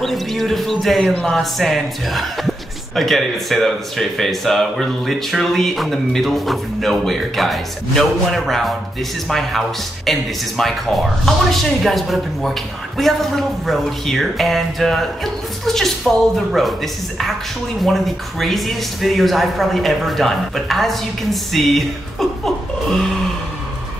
what a beautiful day in Los Santos. I can't even say that with a straight face. Uh, we're literally in the middle of nowhere, guys. No one around. This is my house, and this is my car. I want to show you guys what I've been working on. We have a little road here, and uh, let's, let's just follow the road. This is actually one of the craziest videos I've probably ever done. But as you can see,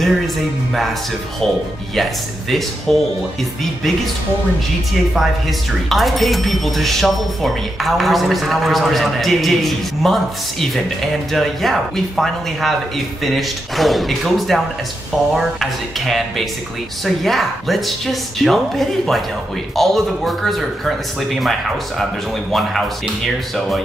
There is a massive hole. Yes, this hole is the biggest hole in GTA 5 history. I paid people to shovel for me hours, and hours and hours, and hours, on, days, days, months even. And uh, yeah, we finally have a finished hole. It goes down as far as it can, basically. So yeah, let's just jump in it, why don't we? All of the workers are currently sleeping in my house. Um, there's only one house in here, so uh,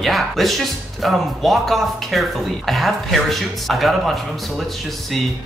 yeah. Let's just um, walk off carefully. I have parachutes. I got a bunch of them, so let's just see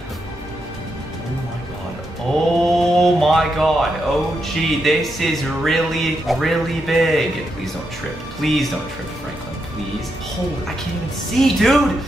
Oh my god. Oh gee, this is really, really big. Please don't trip. Please don't trip, Franklin. Please. Hold, I can't even see, dude.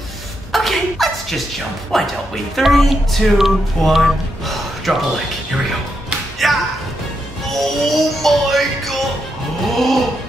Okay, let's just jump. Why don't we? Three, two, one. Drop a leg. Here we go. Yeah. Oh my god.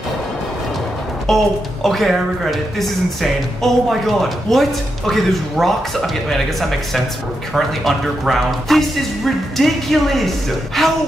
Oh, okay, I regret it. This is insane. Oh my god. What? Okay, there's rocks. I mean, I guess that makes sense. We're currently underground. This is ridiculous. How?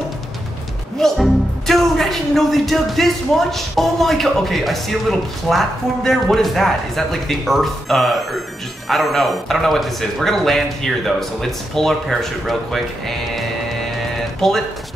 What? Dude, I didn't know they dug this much. Oh my god. Okay, I see a little platform there. What is that? Is that like the earth? Uh, just, I don't know. I don't know what this is. We're gonna land here though, so let's pull our parachute real quick and pull it.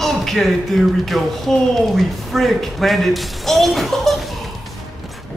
Okay, there we go. Holy frick. Landed. Oh,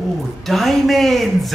oh, diamonds.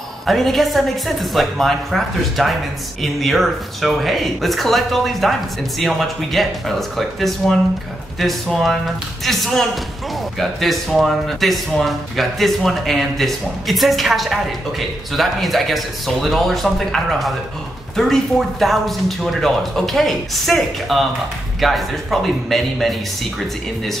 I mean, I guess that makes sense. It's like Minecraft, there's diamonds in the earth. So hey, let's collect all these diamonds and see how much we get. All right, let's collect this one, got this one, this one, got this one, this one, we got this one, and this one. It says cash added. Okay, so that means I guess it sold it all or something. I don't know how that, $34,200. Okay, sick. Um, guys, there's probably many, many secrets in this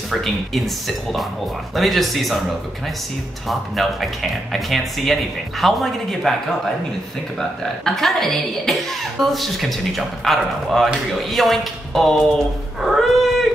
freaking insane. Hold on, hold on. Let me just see something real quick. Can I see the top? No, I can't. I can't see anything. How am I gonna get back up? I didn't even think about that. I'm kind of an idiot. well, let's just continue jumping. I don't know. Uh, here we go. Yoink. Oh.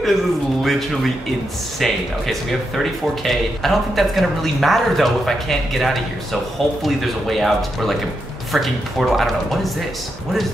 This is literally insane. Okay, so we have 34K. I don't think that's gonna really matter though if I can't get out of here. So hopefully there's a way out or like a freaking portal. I don't know. What is this? What is...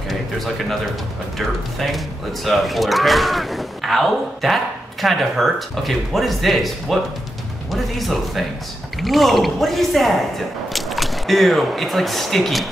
Okay, there's like another a dirt thing. Let's uh, pull our parachute. Ow! That kind of hurt. Okay, what is this? What What are these little things? Whoa, what is that? Ew, it's like sticky.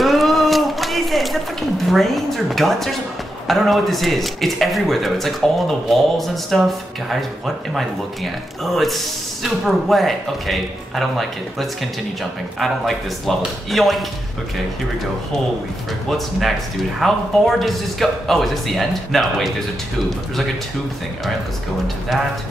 Ooh, what is that? Is that fucking brains or guts or something? I don't know what this is. It's everywhere though. It's like all on the walls and stuff. Guys, what am I looking at? Oh, it's super wet. Okay, I don't like it. Let's continue jumping. I don't like this level. Yoink. Okay, here we go. Holy frick. What's next, dude? How far does this go? Oh, is this the end? No, wait, there's a tube. There's like a tube thing. All right, let's go into that.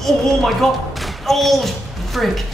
Oh, oh my God. Oh, frick.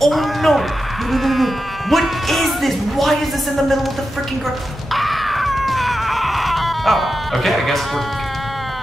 Oh no. No, no, no, no. What is this? Why is this in the middle of the freaking ground? Oh, okay, I guess we're...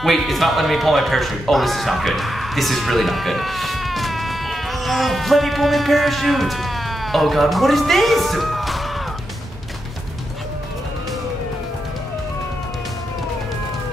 Wait, it's not letting me pull my parachute. Oh, this is not good. This is really not good. Oh, let me pull my parachute! Oh god, what is this?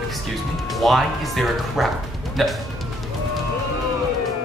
Excuse me? Why is there a crowd? No.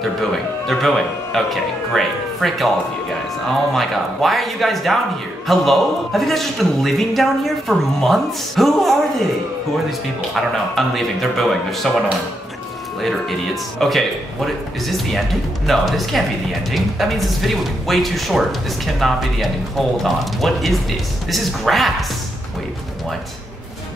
They're booing. They're booing. Okay, great. Frick all of you guys. Oh my god. Why are you guys down here? Hello? Have you guys just been living down here for months? Who are they? Who are these people? I don't know. I'm leaving. They're booing. They're so annoying. Later, idiots. Okay, what is this the ending? No, this can't be the ending. That means this video would be way too short. This cannot be the ending. Hold on. What is this? This is grass. Wait, what?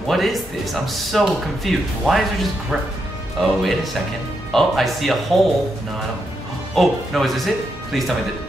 What is this? I'm so confused. Why is there just grass? Oh, wait a second. Oh, I see a hole. No, I don't. Oh, no, is this it? Please tell me that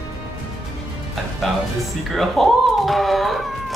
I found the secret hole.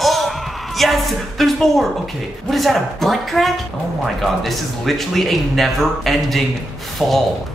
Oh, yes, there's more. Okay, what is that, a butt crack? Oh my God, this is literally a never ending fall.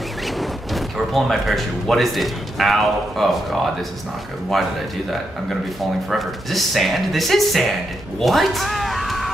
Okay, we're pulling my parachute. What is this? Ow. Oh God, this is not good. Why did I do that? I'm gonna be falling forever. Is this sand? This is sand. What?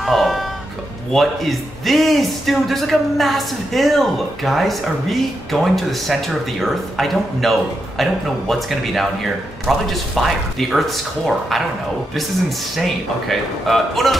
Oh. What is this? Dude, there's like a massive hill. Guys, are we going to the center of the earth? I don't know. I don't know what's gonna be down here. Probably just fire. The earth's core. I don't know. This is insane. Okay. Uh, oh no.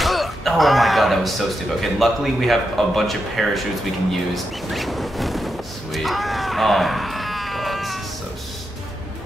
Oh my god, that was so stupid. Okay, luckily we have a bunch of parachutes we can use. sweet. Oh my god, this is so.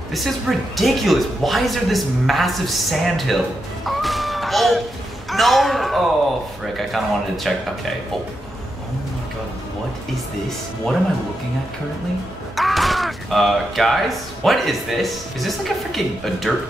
This is ridiculous. Why is there this massive sand hill? Oh no! Oh frick! I kind of wanted to check. Okay. Oh. Oh my god, what is this? What am I looking at currently? Ah! Uh, guys, what is this? Is this like a freaking a dirt?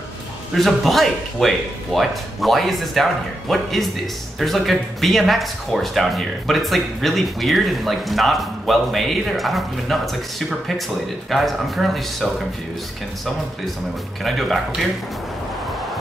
There's a bike. Wait, what? Why is this down here? What is this? There's like a BMX course down here, but it's like really weird and like not well made, or I don't even know. It's like super pixelated. Guys, I'm currently so confused. Can someone please tell me what? Can I do a backflip here?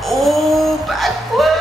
Oh, backflip!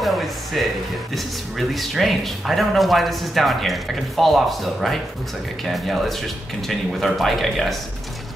Was sick. This is really strange. I don't know why this is down here. I can fall off still, right? Looks like I can. Yeah, let's just continue with our bike, I guess.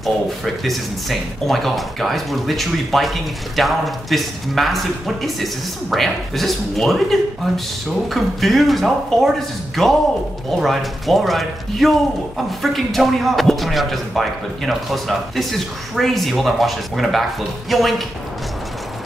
Oh, frick, this is insane. Oh my god, guys, we're literally biking down this massive, what is this? Is this a ramp? Is this wood? I'm so confused. How far does this go? Wall ride, wall ride. Yo, I'm freaking Tony Hawk. Well, Tony Hawk doesn't bike, but you know, close enough. This is crazy. Hold on, watch this. We're gonna backflip. Yoink.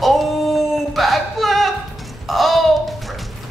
Oh, backflip! Oh,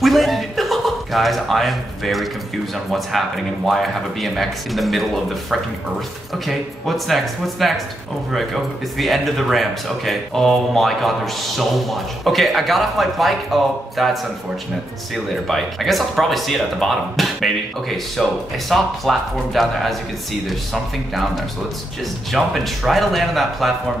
we landed it. Guys, I am very confused on what's happening and why I have a BMX in the middle of the freaking earth. Okay, what's next? What's next? Oh, frick. Oh, it's the end of the ramps. Okay. Oh my god, there's so much. Okay, I got off my bike. Oh, that's unfortunate. See you later, bike. I guess I'll probably see it at the bottom. Maybe. Okay, so I saw a platform down there. As you can see, there's something down there. So let's just jump and try to land on that platform.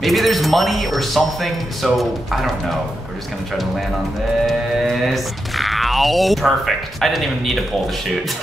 Maybe there's money or something. So I don't know. We're just gonna try to land on this. Ow! Perfect. I didn't even need to pull the chute.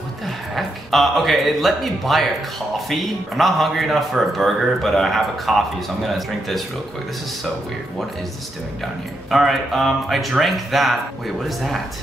what the heck? Uh, okay, let me buy a coffee. I'm not hungry enough for a burger, but I have a coffee, so I'm gonna drink this real quick. This is so weird. What is this doing down here? All right, um, I drank that. Wait, what is that?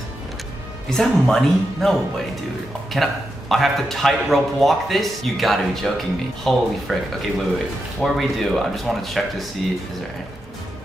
Is that money? No way, dude. Can I? I have to tightrope walk this? You gotta be joking me. Holy frick. Okay, wait, wait, wait. Before we do, I just want to check to see, is there,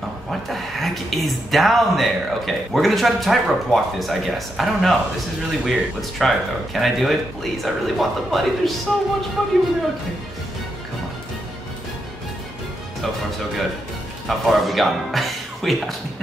oh, what the heck is down there? Okay, we're gonna try to tightrope walk this, I guess. I don't know. This is really weird. Let's try it though. Can I do it? Please, I really want the money. There's so much money over there. Okay, come on. So far, so good. How far have we gotten? we haven't.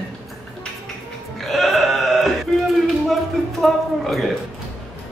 we haven't even left the platform. Okay.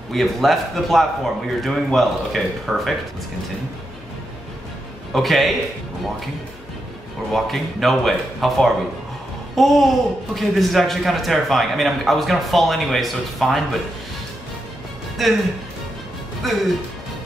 We have left the platform. We are doing well. Okay, perfect. Let's continue. Okay, we're walking. We're walking. No way. How far are we? Oh, okay, this is actually kind of terrifying. I mean, I'm, I was gonna fall anyway, so it's fine, but... Uh, uh,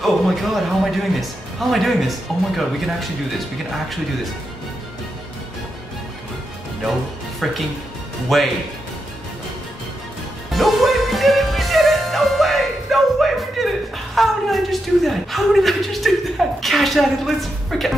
oh my god, how am I doing this? How am I doing this? Oh my god, we can actually do this. We can actually do this. No freaking way. No way, How did I just do that? How did I just do that? Cash out let's forget.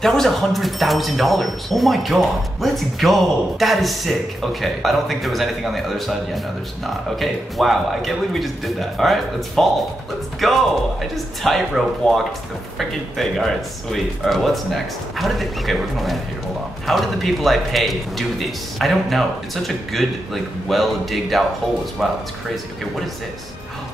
That was a hundred thousand dollars. Oh my god. Let's go. That is sick. Okay. I don't think there was anything on the other side. Yeah, no, there's not. Okay. Wow. I can't believe we just did that. All right, let's fall. Let's go. I just tightrope walked the freaking thing. All right, sweet. All right, what's next? How did they? Okay, we're gonna land here. Hold on. How did the people I pay do this? I don't know. It's such a good, like, well digged out hole as well. It's crazy. Okay, what is this?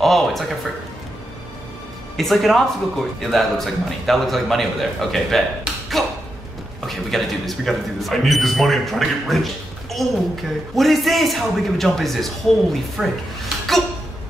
Oh, it's like a frick. It's like an obstacle course. Yeah, that looks like money. That looks like money over there. Okay, bet. Go. Okay, we gotta do this. We gotta do this. I need this money. I'm trying to get rich. Oh, okay. What is this? How big of a jump is this? Holy frick. Go.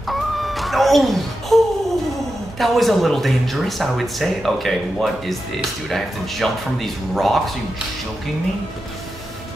No. Oh, that was a little dangerous, I would say. Okay, what is this, dude? I have to jump from these rocks. Are you joking me?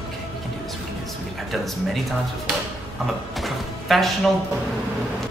Okay, we can do this. We can do this. Can... I've done this many times before. I'm a professional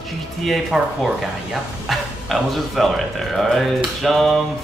GTA parkour guy. Yep. I almost just fell right there. All right, jump.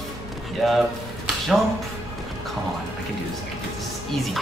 Yep. Jump. Come on, I can do this. I can do this. Is easy. You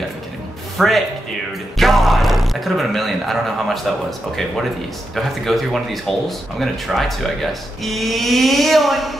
gotta be kidding me. Frick, dude. God! That could have been a million. I don't know how much that was. Okay, what are these? Do I have to go through one of these holes? I'm gonna try to, I guess.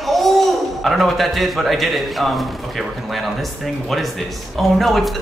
Oh! I don't know what that did, but I did it. Um, okay, we're gonna land on this thing. What is this? Oh no, it's the...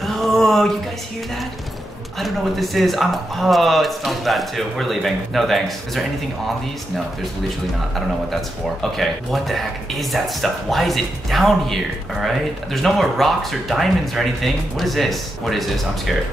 Oh, you guys hear that? I don't know what this is. I'm, oh, it smells bad too. We're leaving. No thanks. Is there anything on these? No, there's literally not. I don't know what that's for. Okay, what the heck is that stuff? Why is it down here? All right, there's no more rocks or diamonds or anything. What is this? What is this? I'm scared.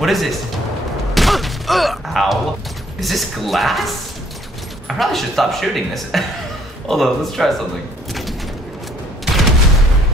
What is this? Ow. Is this glass? I probably should stop shooting this. Hold on, let's try something.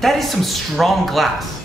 That is some strong glass.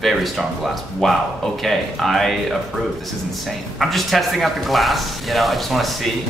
Very strong glass. Wow. Okay. I approve. This is insane. I'm just testing out the glass. You know, I just want to see.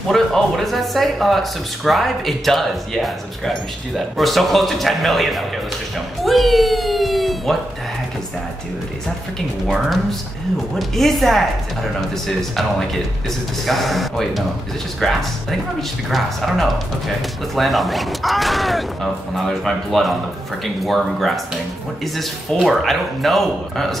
What? oh, what does that say? Uh, subscribe? It does. Yeah, subscribe. We should do that. We're so close to 10 million. Okay, let's just jump. Whee! What the heck is that, dude? Is that freaking worms? Ew, what is that? I don't know what this is. I don't like it. This is disgusting. Oh, wait, no. Is it just grass? I think it might just be grass. I don't know. Okay, let's land on it. Ah! Oh, well now there's my blood on the freaking worm grass thing. What is this for? I don't know. All right, let's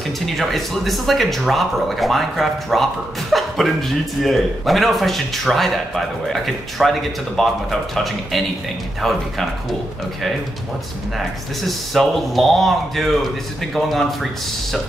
continue jumping. It's, this is like a dropper, like a Minecraft dropper, but in GTA. Let me know if I should try that, by the way. I could try to get to the bottom without touching anything. That would be kind of cool. Okay, what's next? This is so long, dude. This has been going on for so...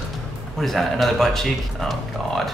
What is that, another butt cheek? Oh, God.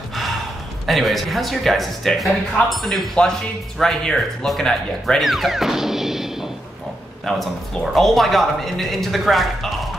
Anyways, how's your guys' day? Have you copped the new plushie? It's right here. It's looking at you. Ready to cut. Oh, well, now it's on the floor. Oh my god, I'm in, into the crack. Oh.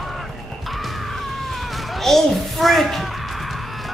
oh, frick!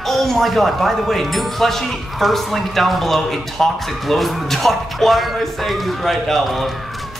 Oh my god, by the way, new plushie, first link down below. It talks, it glows in the dark. Why am I saying this right now, Willem?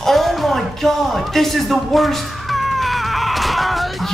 Oh my god, this is the worst.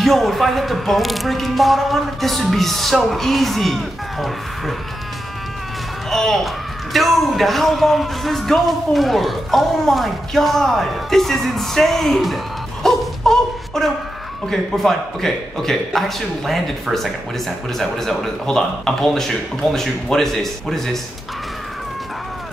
Yo, if I had the bone breaking mod on, this would be so easy. Oh, frick. Oh, dude, how long does this go for? Oh my god, this is insane. Oh, oh, oh no. Okay, we're fine. Okay, okay. I actually landed for a second. What is that? What is that? What is that? What is Hold on. I'm pulling the chute. I'm pulling the chute. What is this? What is this?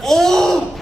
Oh!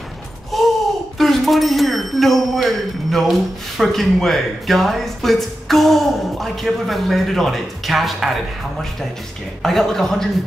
Oh! There's money here! No way! No freaking way. Guys, let's go! I can't believe I landed on it. Cash added. How much did I just get? I got like a hundred.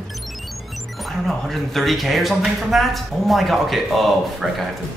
I don't know, 130k or something from that? Oh my god. Okay. Oh frick, I have to.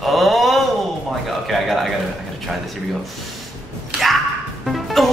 Oh my god. Okay, I gotta, I gotta, I gotta try this. Here we go.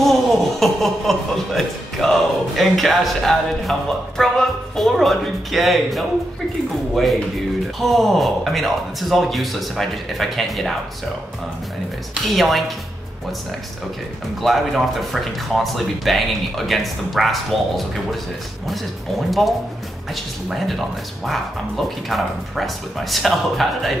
Oh, let's go. And cash added how much? Bro, what? 400k. No freaking way, dude. Oh, I mean, all- this is all useless if I just if I can't get out. So, um, anyways, yoink. What's next? Okay, I'm glad we don't have to freaking constantly be banging against the brass walls. Okay, what is this? What is this bowling ball? I just landed on this. Wow, I'm low-key kind of impressed with myself. How did I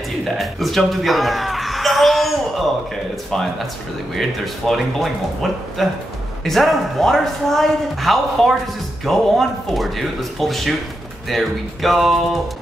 do that? Let's jump to the other one. No! Oh, okay, that's fine. That's really weird. There's floating bowling ball. What the? Is that a water slide? How far does this go on for, dude? Let's pull the chute. There we go.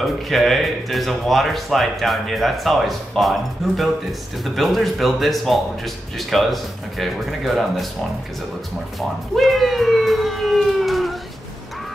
Okay, there's a water slide down here. That's always fun. Who built this? Did the builders build this? Well, just just cause. Okay, we're gonna go down this one because it looks more fun. Whee!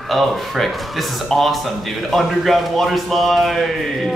Oh, frick. This is awesome, dude. Underground water slide.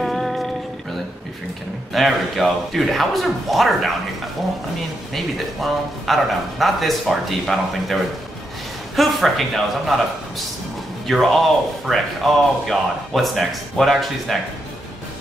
Really? Are you freaking kidding me? There we go. Dude, how is there water down here? Well, I mean, maybe that. Well, I don't know. Not this far deep. I don't think there would. Who fricking knows? I'm not a. You're all frick. Oh god. What's next? What actually is next?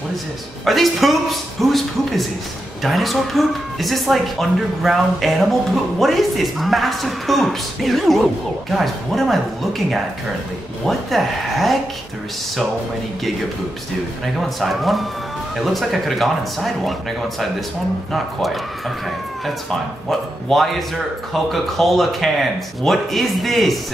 What is this? Are these poops? Whose poop is this? Dinosaur poop? Is this like underground animal poop? What is this? Massive poops. Guys, what am I looking at currently? What the heck? There are so many giga poops, dude. Can I go inside one? It looks like I could have gone inside one. Can I go inside this one? Not quite. Okay, that's fine. What? Why is there Coca-Cola cans? What is this?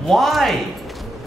Why?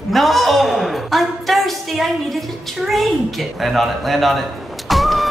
No! I'm thirsty. I needed a drink. Land on it, land on it.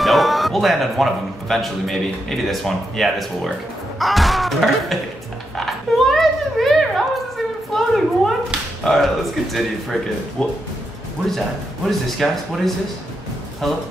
Nope. We'll land on one of them eventually, maybe. Maybe this one. Yeah, this will work. Ah! Perfect. Why is it there? How is this even floating? What? Alright, let's continue, frickin'. What? What is that? What is this, guys? What is this? Hello?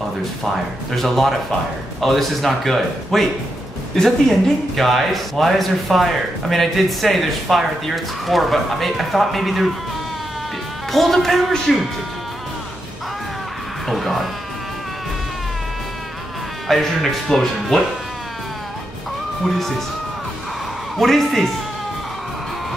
Oh, there's fire. There's a lot of fire. Oh, this is not good. Wait, is that the ending? Guys, why is there fire? I mean, I did say there's fire at the Earth's core, but I mean, I thought maybe there Pull the parachute! Oh god. I just heard an explosion. What? What is this? What is this?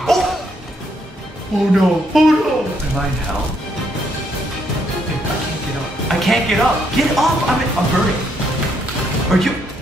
Oh! Oh no! Oh no! Am I in hell? I can't get up. I can't get up. Get up! I'm, I'm burning. Are you?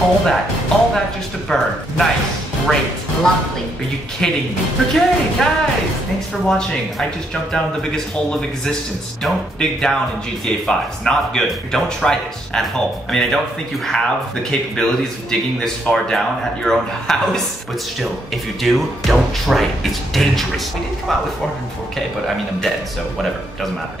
All that. All that just to burn. Nice. Great. Lovely. Are you kidding me? Okay, guys, thanks for watching. I just jumped down the biggest hole of existence. Don't dig down in GTA 5. It's not good. Don't try this at home. I mean, I don't think you have the capabilities of digging this far down at your own house, but still, if you do, don't try it. It's dangerous. We did come out with 404k, but I mean, I'm dead, so whatever. Doesn't matter.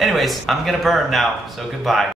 Anyways, I'm gonna burn now, so goodbye.